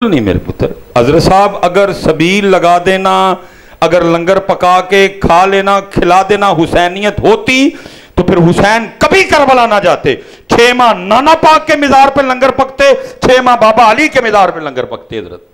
نہیں میرے پتر۔ حضرت صاحب، اگر سبیل لگا دینا، اگر لنگر پکا کے کھا لینا، کھلا دینا حسینیت ہوتی، تو پھر حسین کبھی کربلا نہ جاتے۔ چھ ماہ نانا پاک کے مزار پہ لنگر پکتے، چھ ماہ بابا علی کے مزار پہ لنگر پکتے، حضرت۔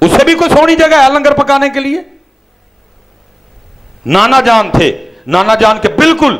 اسے بھی کوئی سونی جگہ ہے لنگر پکانے کے لیے؟ نانا جان تھے۔ نانا جان کے بالکل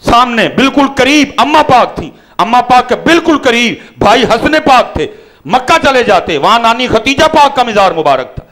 سامنے، بالکل قریب اما پاک تھی۔ اما پاک کے بالکل قریب، بھائی حسن پاک تھے، مکہ چلے جاتے، وہاں نانی ختیجہ پاک کا مزار مبارک تھا،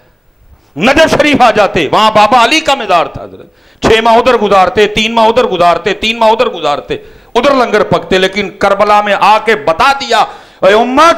نجف شریف آ جاتے، وہاں بابا علی کا مزار تھا چھ ماہ ادھر گزارتے، تین ماہ ادھر گزارتے، تین ماہ ادھر گزارتے، ادھر لنگر پکتے، لیکن کربلا میں آ کے بتا دیا، اے امت،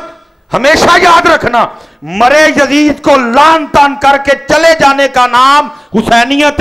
ہمیشہ یاد رکھنا، مرے یزید کو لان تان کر کے چلے جانے کا نام حسینیت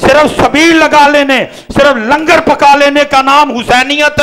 صرف سبیل لگا لینے، صرف لنگر پکا لینے کا نام حسینیت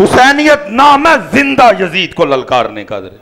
حسینیت نام ہے زندہ یزید کو للکارنے کا درج۔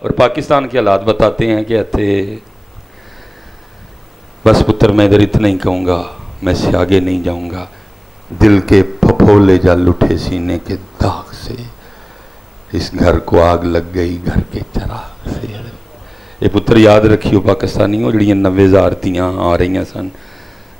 اور پاکستان کے حالات بتاتے ہیں کہ تھے بس پتر، میں ادھر اتنا ہی کہوں گا، میں سے آگے نہیں جاؤں گا۔ دل کے پھپھولے جا لٹھے سینے کے داغ سے۔ اس گھر کو آگ لگ گئی، گھر کے چراغ سے۔ یہ پتر، یاد رکھیو پاکستانی ہو جڑیاں نوے زارتیاں آ رہی ہیں سن۔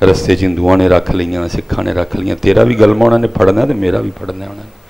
رستے چندوہ نے رکھ لیاں سکھا نے رکھ لیاں تیرا بھی گلمہ انہوں نے پڑھنا ہے تو میرا بھی پڑھنا ہے انہوں نے۔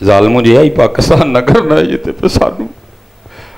ظالموں جی آئی پاکستان نہ کرنا ہے یہ تے پہ سانو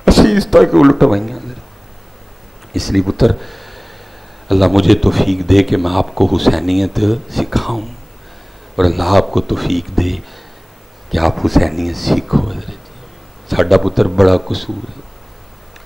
اسی اس طرح کے الٹ اس لیے پتر اللہ مجھے توفیق دے کہ میں آپ کو حسینیت سکھاؤں اور اللہ آپ کو توفیق دے کہ آپ حسینیت سیکھو حضرت جی ساڈا پتر بڑا قصور ہے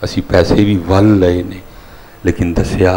اسی پیسے بھی ول لے نے لیکن دسیا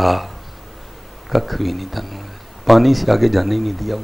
ککھ بھی نہیں تھانوں پانی سے آگے جانے ہی نہیں دیا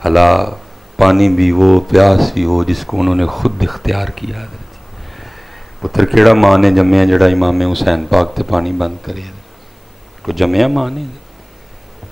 حالا پانی بھی وہ پیاس بھی وہ جس کو انہوں نے خود اختیار کیا حضرت جی پتر کیڑا ماں نے جمعہ جڑا امام حسین پاک تے پانی بند کرے کو جمعہ ماں نے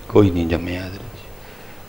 کوئی نہیں جمعہ حضرت جی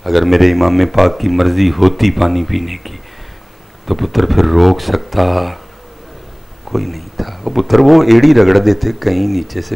اگر میرے امام پاک کی مرضی ہوتی پانی پینے کی تو پتر پھر روک سکتا۔ کوئی نہیں تھا۔ وہ پتر وہ ایڑی رگڑ دیتے، کہیں نیچے سے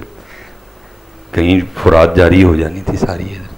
کہیں فراد جاری ہو جانی تھی ساری۔ حضرت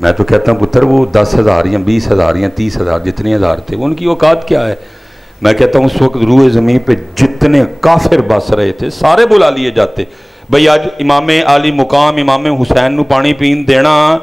میں تو کہتا ہوں پتر، وہ دس ہزار یا بیس ہزار یا تیس ہزار جتنے ہزار تھے ان کی اوقات کیا ہے؟ میں کہتا ہوں اس وقت روح زمین پہ جتنے کافر بس رہے تھے، سارے بلا لیے جاتے۔ بھئی آج امام علی مقام، امام حسین نو پانی پین دینا۔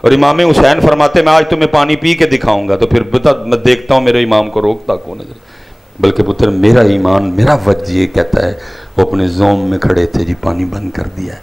اور امام حسین فرماتے، میں آج تمہیں پانی پی کے دکھاؤں گا۔ تو پھر بتا، میں دیکھتا ہوں میرے امام کو روکتا کون نظر بلکہ پتر، میرا ایمان، میرا وجہ یہ کہتا ہے، وہ اپنے زوم میں کھڑے تھے جی پانی بند کر دیا ہے۔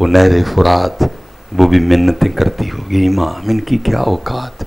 وہ نہر فرات وہ بھی منتیں کرتی ہوگی، امام، ان کی کیا اوقات؟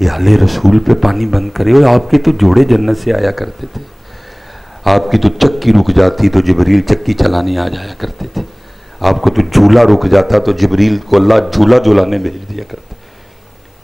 یہ علیہ رسول پہ پانی بند کرے اور آپ کے تو جوڑے جنت سے آیا کرتے تھے۔ آپ کی تو چکی رک جاتی تو جبریل چکی چلانے آ جایا کرتے تھے۔ آپ کو تو جھولا رک جاتا تو جبریل کو اللہ جھولا جھولانے بھیج دیا کرتے۔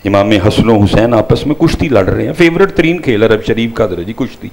امام حسن و حسین آپس میں کشتی لڑ رہے ہیں۔ فیورٹ ترین کھیل عرب شریف کا درجی کشتی۔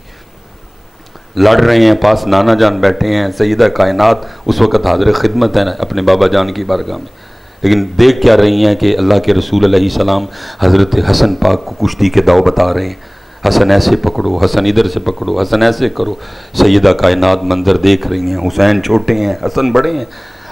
لڑ رہے ہیں، پاس نانا جان بیٹھے ہیں، سیدہ کائنات اس وقت حاضر خدمت ہے اپنے بابا جان کی بارگاہ میں۔ لیکن دیکھ کیا رہی ہیں کہ اللہ کے رسول علیہ السلام حضرت حسن پاک کو کشتی کے داؤ بتا رہے ہیں۔ حسن ایسے پکڑو، حسن ادھر سے پکڑو، حسن ایسے کرو۔ سیدہ کائنات منظر دیکھ رہی ہیں، حسین چھوٹے ہیں، حسن بڑے ہیں۔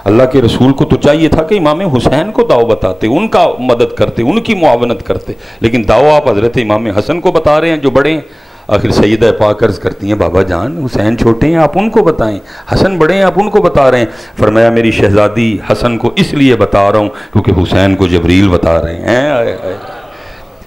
اللہ کے رسول کو تو چاہیے تھا کہ امام حسین کو داؤ بتاتے، ان کا مدد کرتے، ان کی معاونت کرتے، لیکن داؤ آپ حضرت امام حسن کو بتا رہے ہیں جو بڑے ہیں۔ آخر سیدہ پاک عرض کرتی ہیں، بابا جان، حسین چھوٹے ہیں، آپ ان کو بتائیں۔ حسن بڑے ہیں، آپ ان کو بتا رہے ہیں۔ فرمایا، میری شہزادی حسن کو اس لیے بتا رہا ہوں کیونکہ حسین کو جبریل بتا رہے ہیں۔ آئے آئے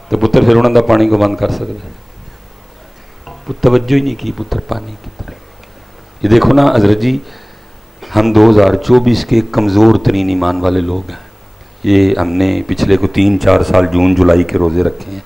تو پتر پھر انہوں نے پانی کو بند کر سکتے توجہ ہی نہیں کی، پتر پانی کی طرح یہ دیکھو نا، حضرت جی ہم دو ہزار چوبیس کے کمزور ترین ایمان والے لوگ ہیں۔ یہ ہم نے پچھلے کو تین چار سال جون جولائی کے روزے رکھے ہیں۔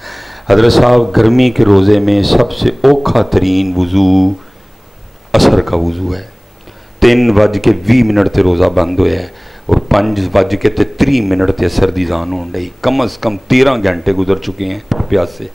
حضرت صاحب گرمی کے روزے میں سب سے اوکھا ترین وضو اثر کا وضو ہے۔ تین وج کے وی منٹ تے روزہ بند ہویا ہے اور پنج وج کے تے تری منٹ تے اثر دی زان ہون ڈئی۔ کم از کم تیرہ گھنٹے گزر چکے ہیں پیاسے۔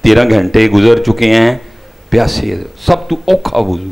تیرہ گھنٹے گزر چکے ہیں پیاسے۔ سب تو اوکھا وضو۔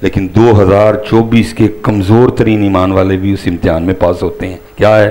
لیکن دو ہزار چوبیس کے کمزور ترین ایمان والے بھی اس امتحان میں پاس ہوتے ہیں۔ کیا ہے؟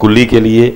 کلی کے لیے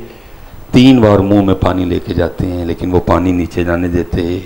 تین بار منہ میں پانی لے کے جاتے ہیں، لیکن وہ پانی نیچے جانے دیتے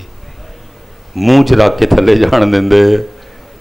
منہ چراغ کے تھلے جان دیں دے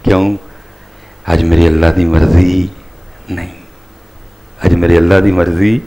کیوں؟ آج میری اللہ دی مرضی نہیں۔ آج میری اللہ دی مرضی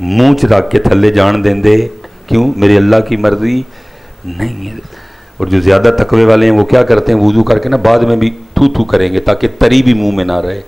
منہ چراغ کے تھلے جان دیں دے کیوں؟ میری اللہ کی مرضی نہیں ہے۔ اور جو زیادہ تقوی والے ہیں، وہ کیا کرتے ہیں؟ وضو کر کے نا بعد میں بھی تھو تھو کریں گے تاکہ تری بھی منہ میں نہ رہے،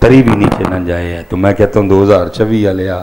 تری بھی نیچے نہ جائے۔ تو میں کہتا ہوں، دو ہزار چوی والے آ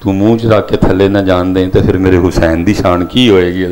تو منہ چ رکھ کے تھلے نہ جان دیں تو پھر میرے حسین دی شان کی ہوئے گی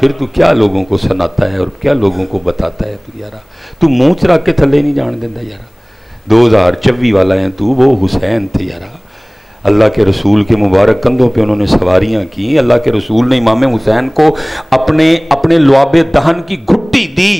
پھر تو کیا لوگوں کو سناتا ہے اور کیا لوگوں کو بتاتا ہے تو یارا تو منہ چ رکھ کے تھلے نہیں جان دینا یارا دو ہزار چوی والا ہے تو وہ حسین تھے یارا اللہ کے رسول کے مبارک کندھوں پہ انہوں نے سواریاں کی اللہ کے رسول نے امام حسین کو اپنے اپنے لعاب دہن کی گھٹی دی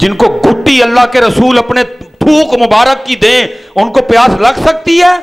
جن کو گھٹی اللہ کے رسول اپنے تھوک مبارک کی دیں ان کو پیاس لگ سکتی ہے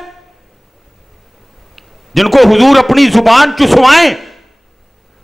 جن کو حضور اپنی زبان چسوائیں،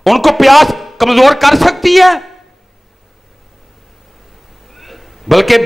ان کو پیاس کمزور کر سکتی ہے۔ بلکہ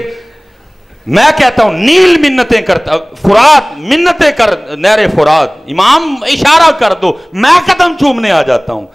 میں کہتا ہوں، نیل منتیں کرتا فرات، منتیں کر نیر فرات، امام اشارہ کر دو، میں قدم چومنے آ جاتا ہوں۔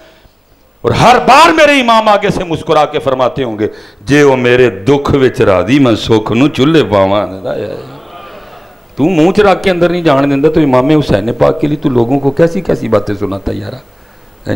اور ہر بار میرے امام آگے سے مسکرا کے فرماتے ہوں گے، جے وہ میرے دکھ وچ راضی، میں سکھ نو چولہے پاواں۔ تو منہ چ رکھ کے اندر نہیں جان دینا تو امام حسین پاک کے لیے تو لوگوں کو کیسی کیسی باتیں سناتا یارا ہاں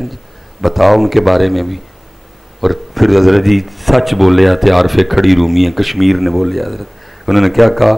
بتاؤ ان کے بارے میں بھی اور پھر حضرت جی سچ بولے آتے عارف کھڑی رومی ہیں کشمیر نے بولے حضرت انہوں نے کیا کہا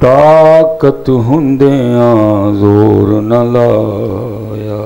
طاقت ہندیاں زور نہ لایا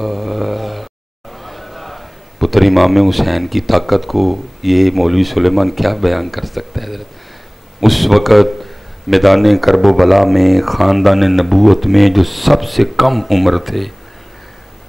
پتر امام حسین کی طاقت کو یہ مولوی سلیمان کیا بیان کر سکتا ہے حضرت اس وقت میدان کرب و بلا میں، خاندان نبوت میں جو سب سے کم عمر تھے۔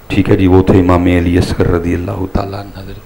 ٹھیک ہے جی وہ تھے امام علی اصغر رضی اللہ تعالیٰ حضرت۔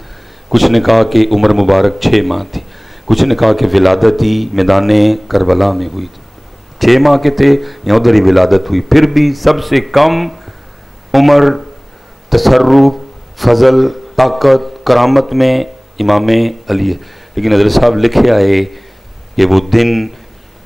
کچھ نے کہا کہ عمر مبارک چھ ماہ تھی۔ کچھ نے کہا کہ ولادت ہی میدان کربلا میں ہوئی تھی۔ چھ ماہ کے تھے یا ادھر ہی ولادت ہوئی۔ پھر بھی سب سے کم عمر، تصرف، فضل، طاقت، کرامت میں امام علی ہے۔ لیکن حضرت صاحب لکھے آئے کہ وہ دن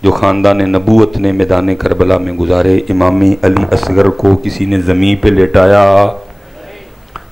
جو خاندان نبوت نے میدان کربلا میں گزارے، امام علی اصغر کو کسی نے زمین پہ لیٹایا،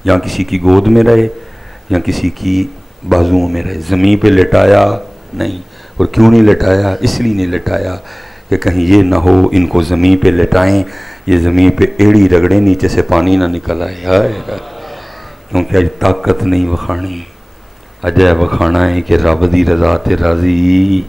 یا کسی کی گود میں رہے، یا کسی کی بازوؤں میں رہے، زمین پہ لٹایا نہیں، اور کیوں نہیں لٹایا اس لیے نہیں لٹایا کہ کہیں یہ نہ ہو ان کو زمین پہ لٹائیں یہ زمین پہ ایڑی رگڑے نیچے سے پانی نہ نکل آئے۔ کیونکہ آج طاقت نہیں وکھانی اجے وکھانا ہے کہ رب دی رضا تے راضی۔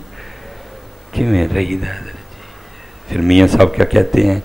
کیویں رہی دا جی۔ پھر میاں صاحب کیا کہتے ہیں؟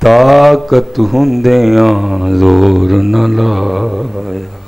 طاقت ہندیاں زور نہ لایا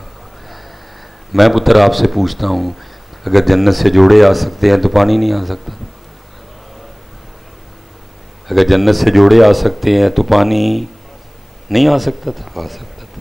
میں پتر آپ سے پوچھتا ہوں، اگر جنت سے جوڑے آ سکتے ہیں تو پانی نہیں آ سکتا۔ اگر جنت سے جوڑے آ سکتے ہیں تو پانی نہیں آ سکتا تھا۔ آ سکتا تھا۔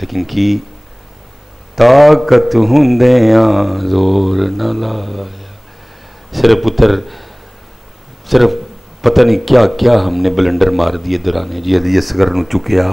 لیکن کی؟ طاقت ہندیاں زور نہ لایا صرف پتر صرف پتہ نہیں کیا کیا ہم نے بلنڈر مار دیے درانے جی ادی اصغر نو چکیا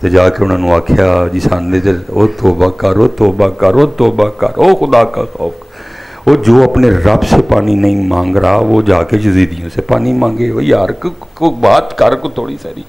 تو جا کے انہوں جی نے آخیا جی سامنے او توبہ کر توبہ کر توبہ کر خدا کا خوف۔ وہ جو اپنے رب سے پانی نہیں مانگ رہا، وہ جا کے جزیدیوں سے پانی مانگے۔ وہ یار کو بات کر، کو تھوڑی ساری۔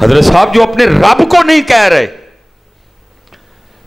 حضرت صاحب جو اپنے رب کو نہیں کہہ رہے،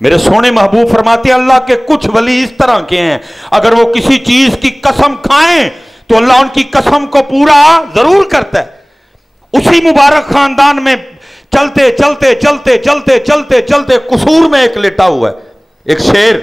میرے سونے محبوب فرماتے ہیں، اللہ کے کچھ ولی اس طرح کے ہیں۔ اگر وہ کسی چیز کی قسم کھائیں تو اللہ ان کی قسم کو پورا ضرور کرتا ہے۔ اسی مبارک خاندان میں چلتے چلتے چلتے چلتے چلتے چلتے قصور میں ایک لیٹا ہوا ہے۔ ایک شیر،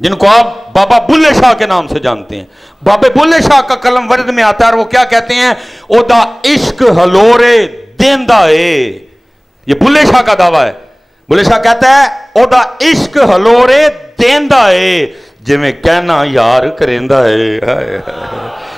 جن کو آپ بابا بلے شاہ کے نام سے جانتے ہیں۔ بابا بلے شاہ کا کلم ورد میں آتا ہے اور وہ کیا کہتے ہیں؟ او دا عشق ہلورے دیندہ اے یہ بلے شاہ کا دعویٰ ہے۔ بلے شاہ کہتا ہے، او دا عشق ہلورے دیندہ اے جی میں کہنا یار کریندہ ہے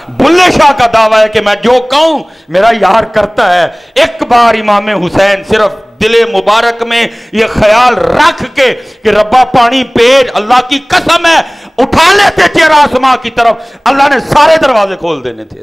بلے شاہ کا دعویٰ ہے کہ میں جو کہوں، میرا یار کرتا ہے۔ ایک بار امام حسین صرف دل مبارک میں یہ خیال رکھ کے کہ ربا پانی پیڑ اللہ کی قسم ہے، اٹھا لیتے چیر آسمان کی طرف۔ اللہ نے سارے دروازے کھول دینے تھے۔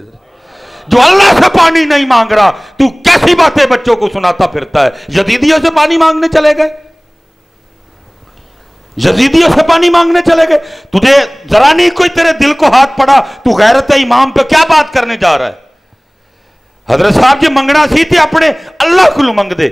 جو اللہ سے پانی نہیں مانگ رہا، تو کیسی باتیں بچوں کو سناتا پھرتا ہے؟ جدیدیوں سے پانی مانگنے چلے گئے۔ یزیدیوں سے پانی مانگنے چلے گئے۔ تجھے ذرا نہیں کوئی تیرے دل کو ہاتھ پڑا، تو غیرت امام پہ کیا بات کرنے جا رہا ہے؟ حضرت صاحب جی منگنا سی تھے اپنے، اللہ کو منگ دے۔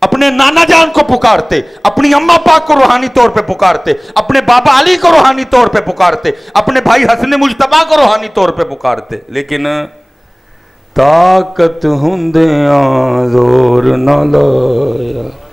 اپنے نانا جان کو پکارتے، اپنی اممہ پاک کو روحانی طور پہ پکارتے، اپنے بابا علی کو روحانی طور پہ پکارتے، اپنے بھائی حسن مجتبہ کو روحانی طور پہ پکارتے۔ لیکن طاقت ہندیاں زور نہ لایا۔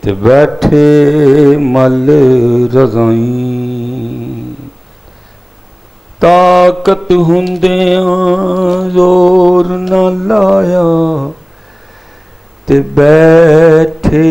تے بیٹھے مل رضائی طاقت ہندیاں زور نہ لایا۔ تے بیٹھے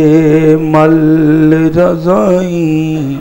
مل رضائی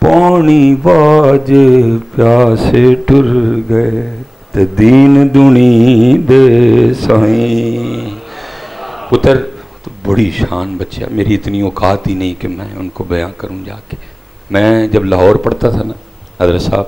پانی باج پیاسے ٹر گئے۔ تے دین دنی دے سائیں۔ پتر بڑی شان بچہ میری اتنی اوقات ہی نہیں کہ میں ان کو بیان کروں جا کے۔ میں جب لاہور پڑھتا تھا نا حضرت صاحب،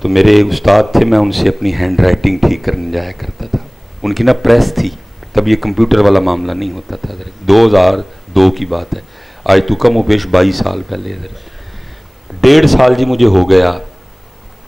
تو میرے استاد تھے، میں ان سے اپنی ہینڈ رائٹنگ ٹھیک کرنے جایا کرتا تھا۔ ان کی نا پریس تھی، تب یہ کمپیوٹر والا معاملہ نہیں ہوتا تھا۔ حضرت، دو ہزار دو کی بات ہے۔ آج تو کم و بیش بائیس سال پہلے ڈیڑھ سال جی مجھے ہو گیا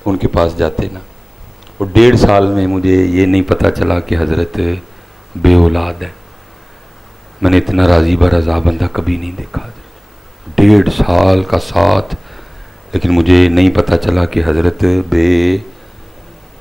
ان کے پاس جاتے نا۔ اور ڈیڑھ سال میں مجھے یہ نہیں پتا چلا کہ حضرت بے اولاد ہے میں نے اتنا راضی بہ رضا بندہ کبھی نہیں دیکھا ڈیڑھ سال کا ساتھ، لیکن مجھے نہیں پتا چلا کہ حضرت بے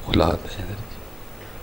اولاد ہے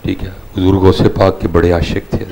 ٹھیک ہے حضور غوث پاک کے بڑے عاشق تھے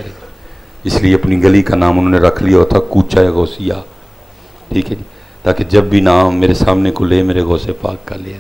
اس لیے اپنی گلی کا نام انہوں نے رکھ لیا تھا کوچا غوثیہ۔ ٹھیک ہے جی تاکہ جب بھی نام میرے سامنے کو لے میرے غوث پاک کا لے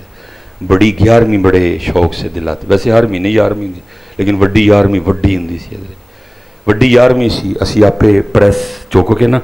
بڑی گیارہویں بڑے شوق سے دلاتے۔ ویسے ہر مہینے یارہویں ہوندی لیکن وڈی یارہویں، وڈی ہوں سی حضرت۔ وڈی یارہویں سی اسی آپ پریس چوک کے نا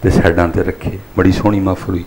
تے سائڈاں تے رکھے بڑی سونی محفل ہوئی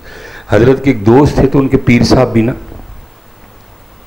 حضرت کے ایک دوست تھے تو ان کے پیر صاحب بھی نا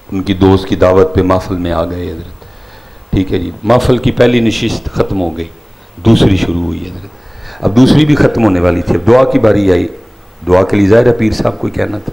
ان کی دوست کی دعوت پہ محفل میں آ گئے حضرت ٹھیک ہے جی محفل کی پہلی نشست ختم ہو گئی دوسری شروع ہوئی حضرت اب دوسری بھی ختم ہونے والی تھی اب دعا کی باری آئی دعا کے لیے ظاہر ہے پیر صاحب کو کہنا تھا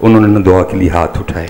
انہوں نے نا دعا کے لیے ہاتھ اٹھائے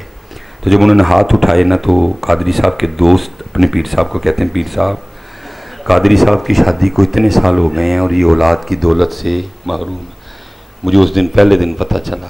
تو جب انہوں نے ہاتھ اٹھائے نا تو قادری صاحب کے دوست اپنے پیر صاحب کو کہتے ہیں پیر صاحب قادری صاحب کی شادی کو اتنے سال ہو گئے ہیں اور یہ اولاد کی دولت سے محروم ہے مجھے اس دن پہلے دن پتہ چلا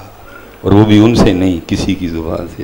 اور وہ بھی ان سے نہیں، کسی کی زبان سے۔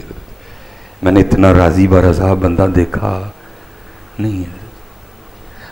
میں نے اتنا راضی بہ رضا بندہ دیکھا، نہیں ہے۔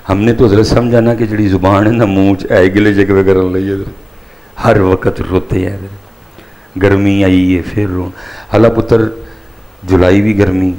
ہم نے تو حضرت سمجھا نا کہ جڑی زبان ہے نا، منہ اے گلے جگہ کرن لئی ہر وقت روتے ہیں۔ گرمی آئی ہے، پھر رو۔ حالا پتر، جولائی بھی گرمی،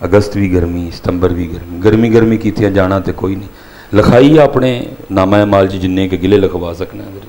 اگست بھی گرمی، ستمبر بھی گرمی۔ گرمی گرمی کی تھی جانا تے کوئی نہیں۔ لکھائی اپنے نامہ مال جی جننے کے گلے لکھوا سکنا ہے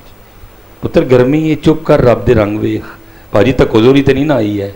پتر گرمی یہ چپ کر رب دے رنگ ویخ پاجی تک زوری تو نہیں نہ آئی ہے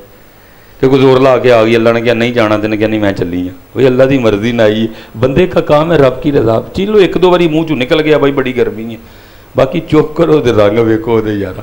کہ کوئی زور لا کے آ گئی اللہ نے کیا نہیں جانا تین کیا نہیں میں چلی ہوں بھائی اللہ دی مرضی نہ آئی بندے کا کام ہے رب کی رضا چلو ایک دو باری منہ چ نکل گیا بھائی بڑی گرمی ہے باقی چپ کرو دے رنگ ویکو دے یار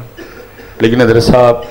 لیکن حضرت صاحب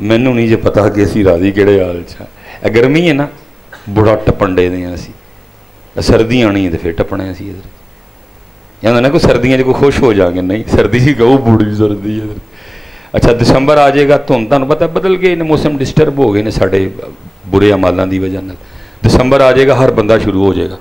مینو نہیں جی پتا کہ اسی راضی کہڑے حال چ گرمی ہے نا بڑا ٹپن ڈے دیں اسی سردی آنی ہے تو پھر ٹپنے اسی حضرت یا نا کوئی سردیاں جو کوئی خوش ہو جائیں گے نہیں سردی ہی کہو بوڑھی سردی ہے اچھا دسمبر آ جائے گا تم تمہیں پتا بدل گئے موسم ڈسٹرب ہو گئے نے سارے برے عمالوں کی وجہ دسمبر آ جائے گا ہر بندہ شروع ہو جائے گا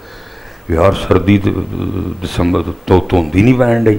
یار سردی دسمبر تو دھند ہی نہیں پہن ڈی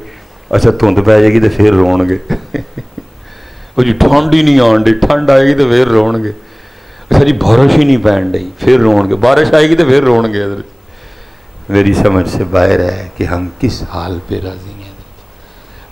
اچھا دھند پی جائے گی تو پھر رو گے وہ جی ٹھنڈ ہی نہیں آن ڈی ٹھنڈ آئے گی تو پھر رو گے اچھا جی بارش ہی نہیں پہن ڈی پھر رو گے بارش آئے گی تو پھر رو گے میری سمجھ سے باہر ہے کہ ہم کس حال پہ راضی ہیں۔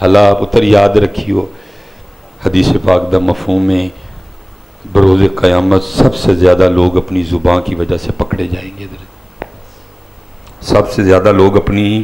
اللہ پتر یاد رکھیو، حدیث پاک دا مفہوم میں بروز قیامت سب سے زیادہ لوگ اپنی زبان کی وجہ سے پکڑے جائیں گے۔ سب سے زیادہ لوگ اپنی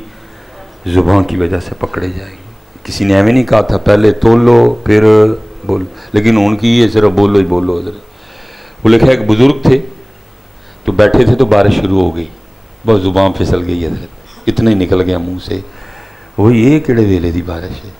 زبان کی وجہ سے پکڑے جائیں گے۔ کسی نے ایویں نہیں کہا تھا، پہلے تول لو پھر بولو، لیکن ان کی یہ صرف بولو ہی بولو۔ حضرت وہ لکھا ایک بزرگ تھے، تو بیٹھے تھے تو بارش شروع ہو گئی۔ بہت زبان پھسل گئی ہے اتنا ہی نکل گیا منہ سے۔ وہ یہ کہڑے ویلے دی بارش ہے۔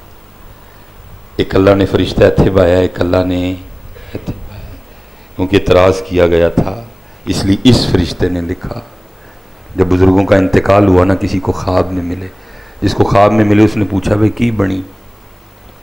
ایک اللہ نے فرشتہ اتنے بایا ایک اللہ نے اتنے بایا کیونکہ اعتراض کیا گیا تھا، اس لیے اس فرشتے نے لکھا۔ جب بزرگوں کا انتقال ہوا نا، کسی کو خواب میں ملے۔ جس کو خواب میں ملے، اس نے پوچھا، بھائی، کی بنی؟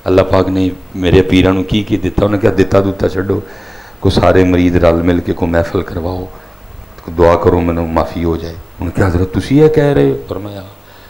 اللہ پاک نے میرے پیران کی کی دیتا انہیں کیا دیتا دوتا چھڑو کو سارے مریض رل مل کے کو محفل کرواؤ۔ دعا کرو، میں معافی ہو جائے۔ انہوں نے کہا، حضرت، تسی یہ کہہ رہے ہو؟ فرمایا،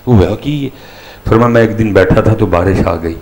وہ کی؟ فرما میں ایک دن بیٹھا تھا تو بارش آ گئی۔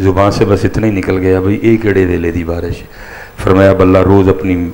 زبان سے بس اتنا ہی نکل گیا، بھائی، ایک اڑے ویلے دی بارش۔ فرمایا بلّہ روز اپنی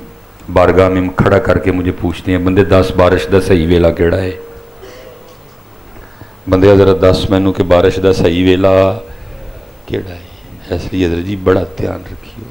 بارگاہ میں کھڑا کر کے مجھے پوچھتے ہیں، بندے، دس بارش دا صحیح ویلا کیڑا ہے؟ بندے، حضرت، دس مینو کہ بارش دا صحیح ویلا کیڑا ہے۔ اس لیے حضرت جی بڑا دھیان رکھیے۔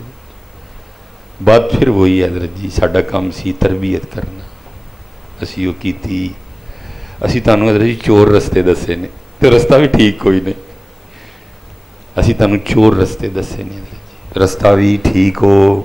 بات پھر وہی حضرت جی ساڈا کام سی تربیت کرنا۔ اسی وہ کیتی اسی تانوں حضرت جی چور رستے دسے نے تو رستہ بھی ٹھیک کوئی نہیں ਅਸੀਂ ਤੁਹਾਨੂੰ ਚੋਰ ਰਸਤੇ ਦੱਸੇ ਨੇ ਰਸਤਾ ਵੀ ਠੀਕ ਹੋ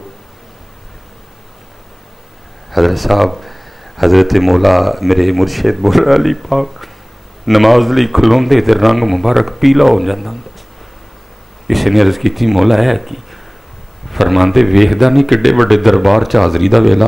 حضرت صاحب حضرت مولا میرے مرشد مولا علی پاک نماز لی کھلون دے تے رنگ مبارک پیلا ہو جاندہ اس نے عرض کی تھی مولا ہے کی فرمان دے ویہدہ نہیں کڈے بڑے دربار چا حضری دا ویلا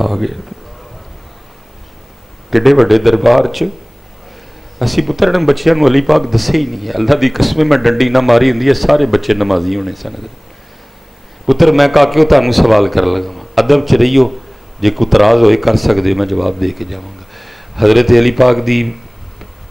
آ گیا کڈے بڑے دربار چ اسی پتر نے بچیاں نو علی پاک دسے ہی نہیں ہے اللہ دی قسمیں میں ڈنڈی نہ ماری ہندی ہے سارے بچے نمازی ہونے سن پتر میں کہا کیوں تانوں سوال کر لگا ادب چ رہیو جے کو تراز ہوئے کر سکتے میں جواب دے کے جاؤں گا حضرت علی پاک دی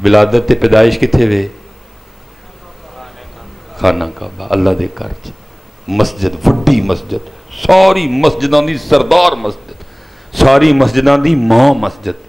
ولادت تے پیدائش کتنے وے خانہ کعبہ اللہ دے کر مسجد وڈی مسجد ساری مسجداں دی سردار مسجد ساری مسجداں دی ماں مسجد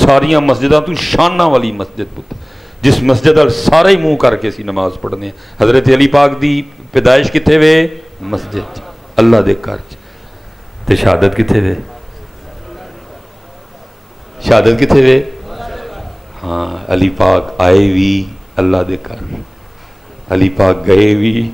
ساریاں مسجداں تو شانہ والی مسجد پتر جس مسجد ال سارے ہی منہ کر کے سی نماز پڑھنے ہیں۔ حضرت علی پاک دی پیدائش کتنے وے؟ مسجد اللہ دے کر تے شہادت کتنے وے؟ شہادت کتنے وے؟ ہاں علی پاک آئے بھی اللہ دے کر علی پاک گئے بھی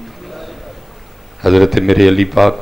حضرت میرے علی پاک،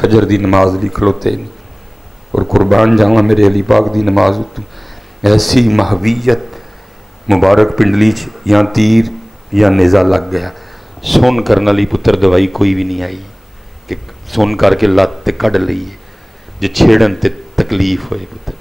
فجر دی نماز لی کھلوتے نہیں اور قربان جاؤں میرے علی پاک دی نماز تو ایسی محویت مبارک پنڈلی یا تیر یا نیزہ لگ گیا۔ سن کرنا لی پتر دوائی کوئی بھی نہیں آئی۔ کہ سن کر کے لات تے کڑ لئیے۔ جو چھیڑن تے تکلیف ہوئے پتر۔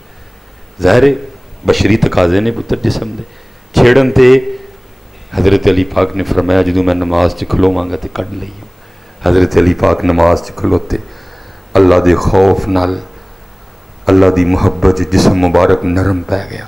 ظاہر بشری تقاضے نے پتر جسم دے۔ چھیڑن تے حضرت علی پاک نے فرمایا جدو میں نماز چ کھلو مانگا تے کڈ لئی حضرت علی پاک نماز چ کھلوتے۔ اللہ دے خوف نال اللہ دی محبت جسم مبارک نرم پہ گیا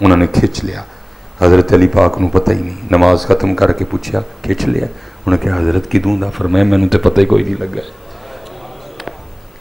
انہوں نے کھچ لیا حضرت علی پاک نو پتہ ہی نہیں نماز ختم کر کے پوچھا کھچ لیا انہوں نے کہا حضرت کی دوں دا فرمایا میں نے تے پتہ ہی کوئی نہیں لگا ہے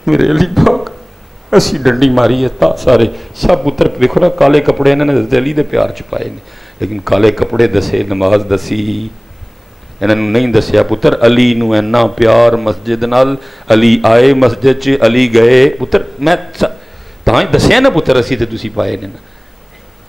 میرے علی پاک اسی ڈنڈی ماری ہے تا سارے سب پتر دیکھو نا کالے کپڑے انہوں نے حضرت علی دے پیار چھپائے نے لیکن کالے کپڑے دسے نماز دسی انہوں نے نہیں دسیا پتر علی نو اینا پیار مسجد نال علی آئے مسجد چ علی گئے پتر میں تاں دسیا نا پتر اسی تے تسی پائے نے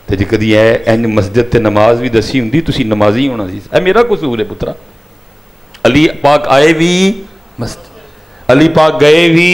تے جے کدی اے این مسجد تے نماز بھی دسی ہوندی تسی نمازی ہونا سی اے میرا قصور ہے پترا علی پاک آئے بھی مسجد علی پاک گئے بھی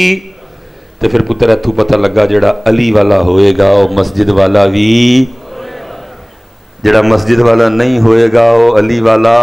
تو پھر پتر اتو پتہ لگا جڑا علی والا ہوئے گا وہ مسجد والا بھی جڑا مسجد والا نہیں ہوئے گا وہ علی والا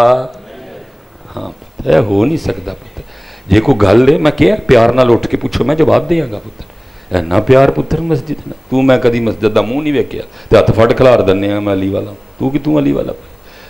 ہاں پتہ ہو نہیں سکتا پتر جے کو گل لے میں کیا پیار نہ لوٹ کے پوچھو میں جواب دیا گا پتر اینا پیار پتر مسجد نہ تو میں کدی مسجد دا منہ نہیں ویکیا تے ہاتھ پھٹ کھلار دنے میں علی والا تو کہ تو علی والا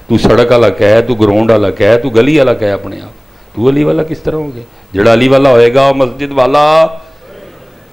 تو سڑک والا کہہ تو گراؤنڈ والا کہہ تو گلی والا کہہ اپنے آپ تو علی والا کس طرح ہو گیا جڑا علی والا ہوئے گا مسجد والا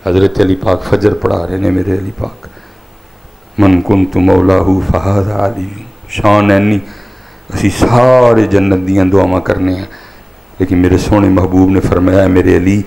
حضرت علی پاک فجر پڑھا رہے ہیں میرے علی پاک من کن تو مولا فہد علی شان اینی اسی سارے جنت دیاں دعا کرنے ہیں لیکن میرے سونے محبوب نے فرمایا میرے علی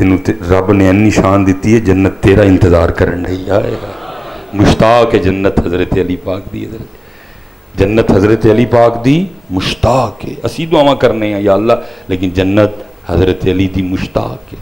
تینوں رب نے اینی شان دیتی ہے، جنت تیرا انتظار کرن نہیں آئے گا مشتاق ہے جنت حضرت علی پاک دی۔ حضرت جنت حضرت علی پاک دی، مشتاق ہے۔ اسی دعا کرنے ہیں، یا اللہ۔ لیکن جنت حضرت علی دی مشتاق ہے۔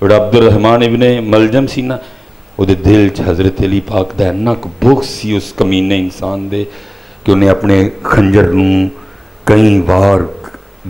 بڑا عبد الرحمن ابن ملجم سی نا وہ دے دل چ حضرت علی پاک دا اینا کو بغض سی، اس کمینے انسان دے، کہ انہیں اپنے خنجر نو کئی بار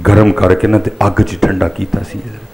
گرم کر کے نا تے اگ چ ٹھنڈا کیتا سی۔ حضرت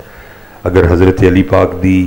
اگر حضرت علی پاک دی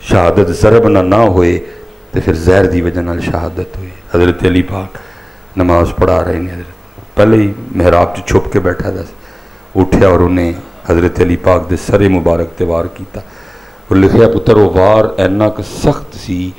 شہادت ضرب نہ نہ ہوئے تو پھر زہر دی وجہ نال شہادت ہوئے۔ حضرت علی پاک نماز پڑھا رہے ہیں۔ حضرت پہلے ہی محراب چ چھپ کے بیٹھا تھا۔ اٹھیا اور انہیں حضرت علی پاک دے سرے مبارک تے وار کیتا۔ اور لکھیا پتر، وہ وار اینا کہ سخت سی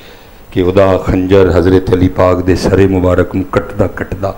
کہ ودا خنجر حضرت علی پاک دے سرے مبارک نو کٹدا کٹدا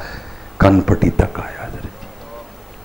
کن پٹی تک آیا۔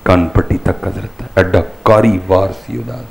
حضرت کن پٹی تک حضرت ایڈا کاری وار سی ودا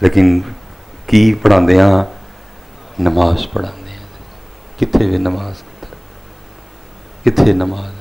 لیکن کی پڑھا دیا نماز پڑھا دیا کتھے وے نماز کتھے نماز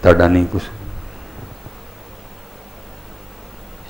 تاڑا نہیں کچھ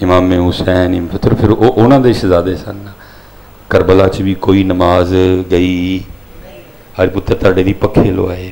امام حسین پتر پھر انہوں دے شہزادے سن کربلا چ بھی کوئی نماز گئی ہر پتر تاڑے لی پکھے لوائے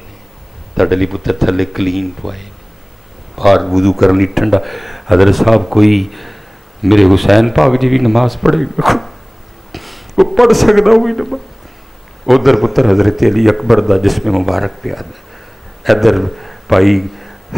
تاڑے لی پتر تھلے کلین پوائے باہر وضو کرنی ٹھنڈا۔ حضرت صاحب کوئی میرے حسین پاک جی بھی نماز پڑھے گا وہ پڑھ سکتا ہوئی نماز۔ ادھر پتر حضرت علی اکبر دا جس میں مبارک پہ آدھا ادھر پائی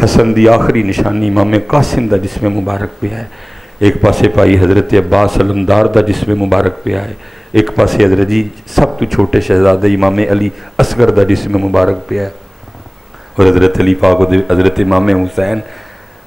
حسن دی آخری نشانی امام قاسم دا جسم مبارک پہ ہے۔ ایک پاسے پائی حضرت عباس علمدار دا جسم مبارک پہ آئے ایک پاسے حضرت جی سب تو چھوٹے شہزادہ امام علی اصغر دا جسم مبارک پہ ہے۔ اور حضرت علی پاک حضرت امام حسین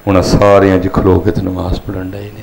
انہاں سارے انج کھلو کے تے نماز پڑھن ڈے نے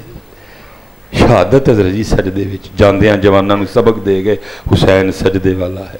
شہادت حضرت جی سجدے وچ جاندیاں جواناں نو سبق دے گئے حسین سجدے والا ہے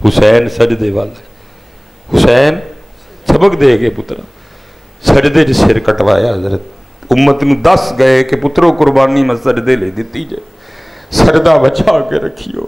حسین سجدے والا ہے حسین سبق دے گئے پترا سجدے جو سر کٹوایا حضرت امت نو دس گئے کہ پتروں قربانی میں سجدے لے دیتی جائے سجدہ بچا کے رکھیو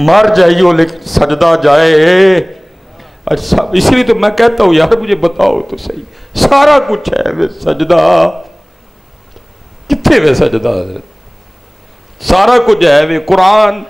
مار جائیو لیکن سجدہ جائے اچھا اس لیے تو میں کہتا ہوں، یار مجھے بتاؤ تو صحیح۔ سارا کچھ ہے وہ سجدہ۔ کتنے وے سجدہ حضرت؟ سارا کچھ ہے وہ قرآن۔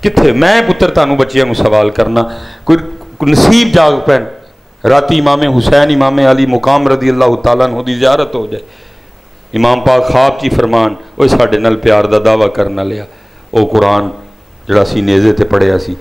کتنے میں پتر تانوں بچیاں کو سوال کرنا۔ کوئی نصیب جاگ پہن۔ راتی امام حسین، امام علی مقام رضی اللہ تعالیٰ عنہ دی زیارت ہو جائے۔ امام پاک خواب چی فرمان وہ ساڑھے نل پیار دا دعویٰ کرنا لیا او قرآن جڑا سی نیزے تے پڑھیا سی۔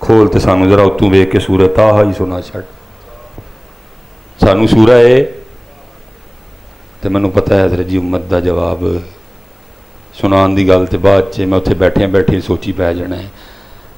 کھول تے سانو ذرا اتوں بے کے سورہ تاہا ہی سنا چھڑ سانو سورہ ہے تے میں نو پتہ ہے حضرت جی امت دا جواب سنان دی گل تے بعد چے میں اتھے بیٹھے بیٹھے سوچی پہ جانا ہے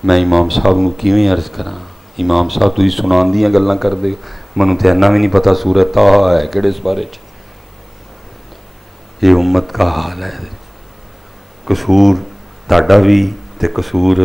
میں امام صاحب نو کیویں عرض کراں امام صاحب تو ہی سنان دیاں گلاں کر دے منو تے انہا بھی نہیں پتا سورہ تاہا ہے کیڑے اس بارے چ یہ امت کا حال ہے قصور تاڑا بھی تے قصور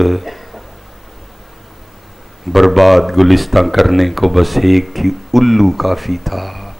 برباد گلستان کرنے کو بس ایک ہی الو کافی تھا۔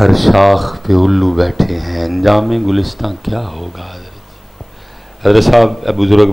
ہر شاخ پہ الو بیٹھے ہیں۔ انجام گلستان کیا ہوگا؟ حضرت جی۔ حضرت صاحب بزرگ